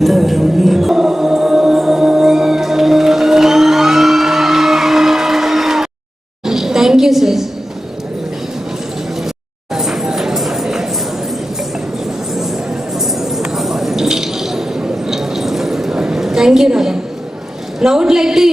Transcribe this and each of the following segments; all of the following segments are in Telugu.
Thank you, sir. Thank you, Raya. Now I would like to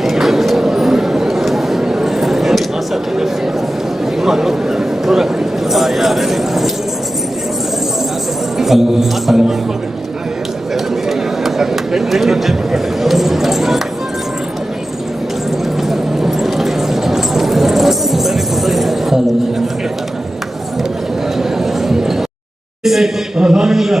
ప్రధానంగా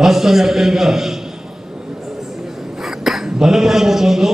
రాష్ట్ర వ్యాప్తంగా బలపడబోతుందో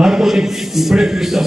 నార్కోటిక్స్ ఇప్పుడే చూస్తాం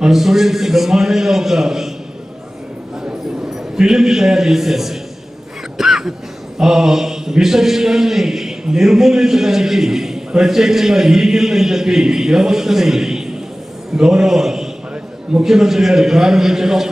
మన స్టూడెంట్స్ బ్రహ్మాండంగా ఒక ఫిలిం తయారు చేసేసి ఆ విషయాన్ని నిర్మూలించడానికి ప్రత్యేకంగా ఈగిల్ అని చెప్పి వ్యవస్థని గౌరవ ముఖ్యమంత్రి గారు ప్రారంభించడం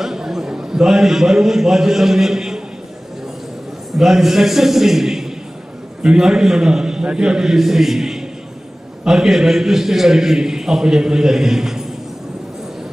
దాని బరువు బాధ్యతల్ని దాని సక్సెస్ ని ఈనాటి మన ముఖ్యమంత్రి శ్రీ ఆర్కే రవికృష్ణ గారికి అప్పచెప్పడం జరిగింది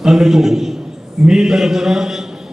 అందుకు మీ తరఫున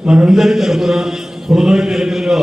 మనందరి తరఫున హృదయపూర్వకంగా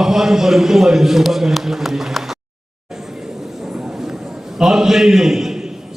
ఆహ్వానం పలుకుతూ వారికి శుభాకాంక్షలు ఆత్మీయులు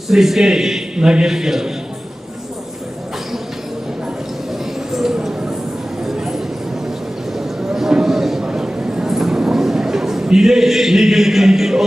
శ్రీ కే నాగేష్ గారు ఇదే లీగల్ కమిటీలో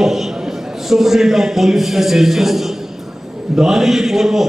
సూపరింటెండెంట్ ఆఫ్ పోలీసుగా చేస్తూ దానికి పూర్వం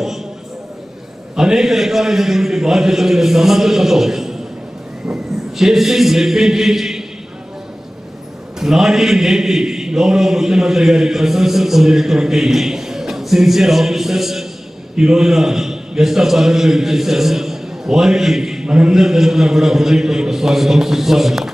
అనేక రకాలైనటువంటి బాధ్యతలను సమర్థతతో చేసి మెప్పించి నాటి నేటి గౌరవ ముఖ్యమంత్రి గారి ప్రశంసలు పొందినటువంటి సిన్సియర్ ఆఫీసర్స్ ఈ రోజున గెస్ట్ ఆఫ్ పార్లమెంట్ చేశారు వారికి మనందరి తరఫున కూడా హృదయపూర్వక స్వాగతం సుస్వాగతం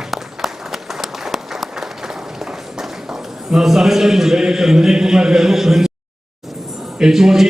నా సహచరులు director Vinay Kumar garu HOD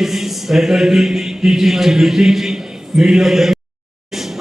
faculty teaching and teaching media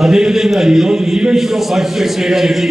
అదేవిధంగా ఈరోజు ఈవెంట్స్ లో పార్టిసిపేట్ చేయడానికి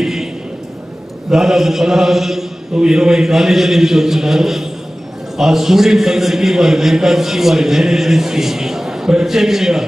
దాదాపు పదహారు ఇరవై కాలేజీల నుంచి వచ్చినారు ఆ స్టూడెంట్స్ అందరికీ వారి మెంటర్స్ కి వారి మేనేజర్స్ కి ప్రత్యేకంగా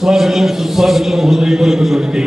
స్వాగతం సుస్వాగతం హృదయపూర్వకటువంటి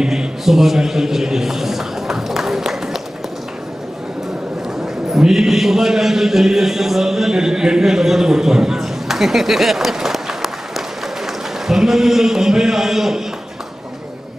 శుభాకాంక్షలు తెలియజేస్తున్నారు మీకు శుభాకాంక్షలు తెలియజేస్తున్న గట్టిగా పెద్దలు కొట్టుకోండి పంతొమ్మిది వందల తొంభై నాలుగులో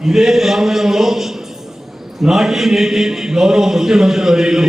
ఇదే ప్రాంగణంలో నాటి నేటి గౌరవ ముఖ్యమంత్రి వర్యులు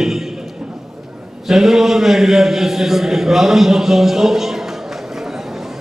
చంద్రబాబు నాయుడు గారు చేసినటువంటి ప్రారంభోత్సవంతో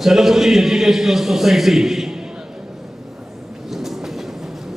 చలపతి ఎడ్యుకేషనల్ సొసైటీ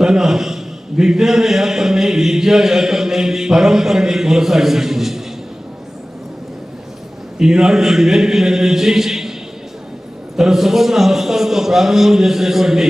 తన విజ్ఞాన యాత్రని విద్యా యాత్రని పరంపరని కొనసాగించింది ఈనాడు ఈ వేదిక మీద నుంచి తన సువర్ణ హస్తాలతో ప్రారంభం చేసినటువంటి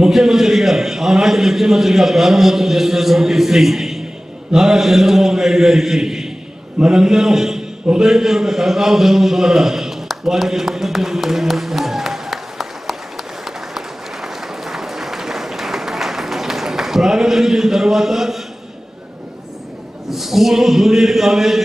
ముఖ్యమంత్రిగా ఆనాటి ముఖ్యమంత్రిగా ప్రారంభోత్సవం చేసినటువంటి శ్రీ నారా చంద్రబాబు నాయుడు గారికి మనందరం హృదయపూర్వక కరతావధనం ద్వారా వారికి కృతజ్ఞతలు తెలియజేస్తున్నాం ప్రారంభించిన తర్వాత స్కూలు జూనియర్ కాలేజ్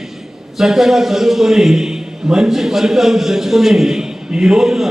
చక్కగా చదువుకొని మంచి ఫలితాలు తెచ్చుకొని ఈ రోజున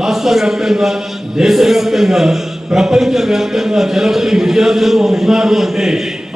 రాష్ట్ర వ్యాప్తంగా దేశ వ్యాప్తంగా ప్రపంచ వ్యాప్తంగా చలపతి విద్యార్థులు ఉన్నారు అంటే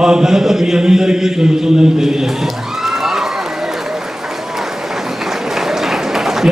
ఆ ఘనత మీ అందరికీ చెందుతుందని తెలియజేస్తాను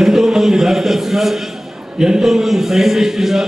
ఎంతో మంది డాక్టర్స్ గా ఎంతో మంది గా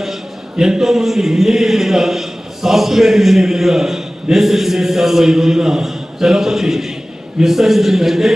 ఎంతో మంది ఇంజనీర్లుగా సాఫ్ట్వేర్ ఇంజనీర్లుగా దేశ విదేశాల్లో ఈ రోజున చలపతి విస్తరించిందంటే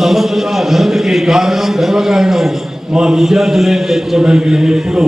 సమర్థత ఆ ఘనతకి కారణం గర్వకారణం మా విద్యార్థులే అని చెప్పుకోవడానికి నేను ఎప్పుడు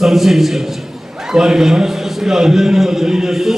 సంశయించాను వారికి మనస్ఫూర్తిగా అభినందనలు తెలియజేస్తూ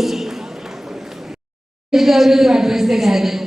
గారు to address the gathering.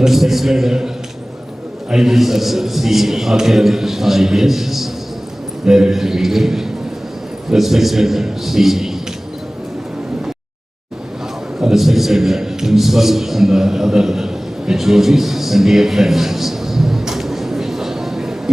Respected IGS Sri R.K. Krishna IPS, Director Legal, respected Sri respected principal and the other HODs, and dear friends.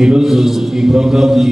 ఈ రోజు ఈ ప్రోగ్రామ్కి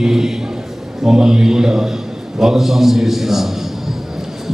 మమ్మల్ని కూడా భాగస్వామి చేసిన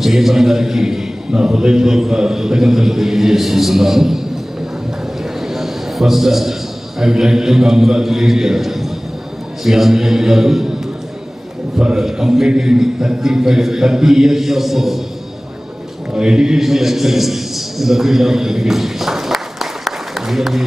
జయపన్ గారికి నా హృదయపూర్వక కృతజ్ఞతలు తెలియజేస్తున్నాను first I would like to congratulate Shri Anjay garu for completing thirty five thirty years of Uh, educational excellence in the field of education. Really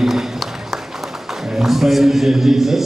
inspiring changes.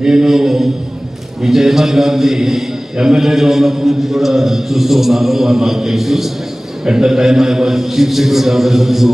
నేను విజయమ్మ గాంధీ ఎమ్మెల్యేగా ఉన్నప్పటి నుంచి కూడా చూస్తూ ఉన్నాను వాళ్ళు నాకు తెలుసు at the time I was chief secretary officer to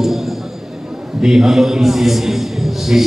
the honourable CM Shri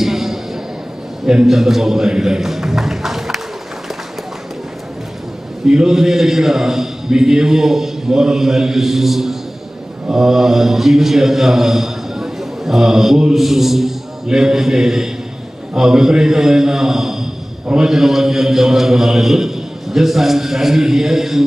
N Chandrababu Naidu garu ఈరోజు నేను ఇక్కడ మీకేవో మోరల్ వాల్యూస్ జీవిత యొక్క గోల్స్ లేకపోతే ఆ విపరీతమైన ప్రవచన వాక్యాలు చెప్పడానికి రాలేదు just I'm standing here to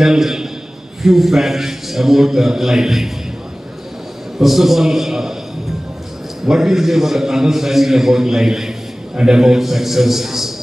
tell few facts about life first of all what is your understanding about life and about success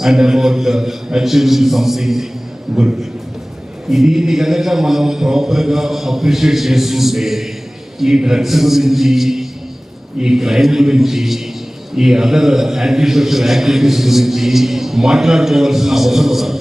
and about achieving something good దీన్ని కనుక మనం ప్రాపర్గా అప్రిషియేట్ చేసుకుంటే ఈ డ్రగ్స్ గురించి ఈ క్రైమ్ గురించి ఈ అదర్ యాంటీ సోషల్ యాక్టివిటీస్ గురించి మాట్లాడుకోవాల్సిన అవసరం రాదు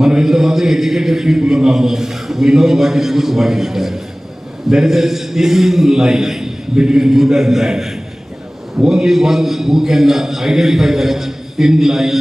మనం ఇంతమంది ఎడ్యుకేటెడ్ పీపుల్ ఉన్నాము we know what is good what is bad there is a life line between good and bad only one who can identify that in line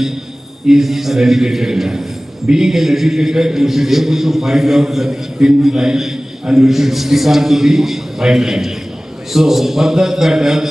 is educated man being an educator, you should be able to find out the thin line and you should stick on to the right line. So, for that matter,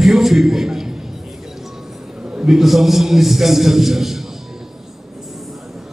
few people with some misconceptions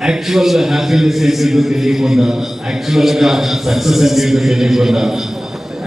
actual happiness ఏంటో తెలియకుండా యాక్చువల్గా సక్సెస్ ఏంటో తెలియకుండా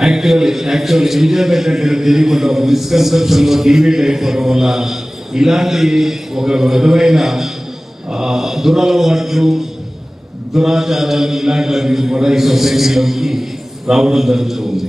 యాక్చువల్ యాక్చువల్ ఎంజాయ్మెంట్ అంటే తెలియకుండా మిస్కన్సెప్షన్లో డివైడ్ అయిపోవడం వల్ల ఇలాంటి ఒక విధమైన దురలవాట్లు దురాచారాలు ఇలాంటివన్నీ కూడా ఈ సొసైటీలోకి రావడం జరుగుతూ ఉంది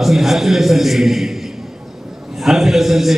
అసలు హ్యాపీనెస్ అంటే ఏంటి హ్యాపీనెస్ అంటే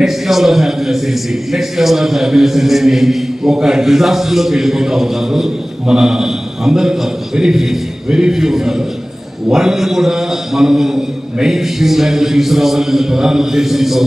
నెక్స్ట్ లెవెల్ ఆఫ్ హ్యాపీనెస్ ఏంటి నెక్స్ట్ లెవెల్ ఆఫ్ హ్యాపీనెస్ అంటే ఒక డిజాస్టర్ లోకి వెళ్ళిపోతా ఉన్నారు మన అందరు కాదు వెరీ ఫ్యూ వెరీ ఫ్యూ ఉన్నారు వాళ్ళని కూడా మనము మెయిన్ స్ట్రీమ్ లైన్ తీసుకురావాలనే ప్రధాన ఉద్దేశంతో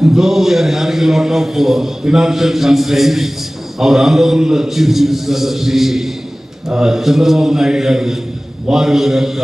though we are having a lot of uh, financial constraints, our Honorable Chief Minister Sri Chandrababu Naidu గారు వారి యొక్క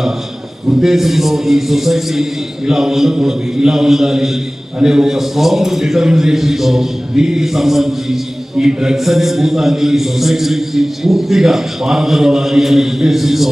ఉద్దేశంలో ఈ సొసైటీ ఇలా ఉండకూడదు ఇలా ఉండాలి అనే ఒక స్ట్రాంగ్ డిటర్మినేషన్తో దీనికి సంబంధించి ఈ డ్రగ్స్ అనే భూతాన్ని ఈ సొసైటీ నుంచి పూర్తిగా పారదలవాలి అనే ఉద్దేశంతో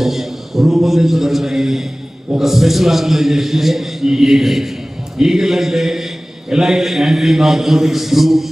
రూపొందించబడిన ఒక స్పెషల్ ఆర్గనైజేషన్ ఈ ఈగల్ ఈగల్ అంటే elite anti narcotics group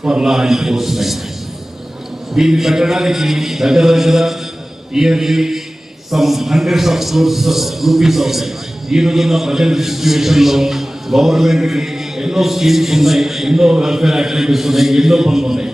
for law enforcement దీన్ని పెట్టడానికి దగ్గర దగ్గర yearly some hundreds of crores rupees అవుతాయి ఈ రోజున ప్రజెంట్ సిచ్యువేషన్లో గవర్నమెంట్కి ఎన్నో స్కీమ్స్ ఉన్నాయి ఎన్నో వెల్ఫేర్ యాక్టివిటీస్ ఉన్నాయి ఎన్నో పనులు ఉన్నాయి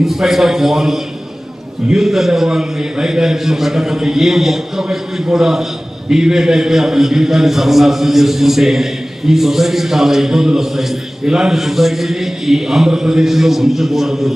ఇన్స్పైట్ ఆఫ్ ఆల్ యూత్ అనే వాళ్ళని రైట్ డైరెక్షన్ పెట్టకపోతే ఏ ఒక్క వ్యక్తి కూడా డివేట్ అయితే అతని జీవితాన్ని సర్వనాశనం చేసుకుంటే ఈ సొసైటీకి చాలా ఇబ్బందులు వస్తాయి ఇలాంటి సొసైటీని ఈ ఆంధ్రప్రదేశ్లో ఉంచకూడదు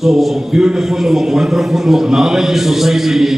సో ఒక బ్యూటిఫుల్ ఒక వండర్ఫుల్ ఒక నాలెడ్జ్ సొసైటీని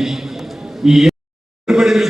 ఈ everybody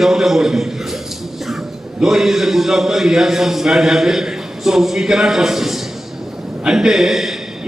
అంటే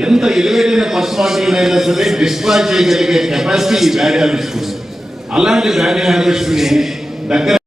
ఎంత ఎలివేటైన అయినా సరే డిస్ట్రాయ్ చేయగలిగే కెపాసిటీ ఈ బ్యాడ్ హ్యాబిట్స్ అలాంటి బ్యాడ్ హ్యాబిట్స్ని దగ్గర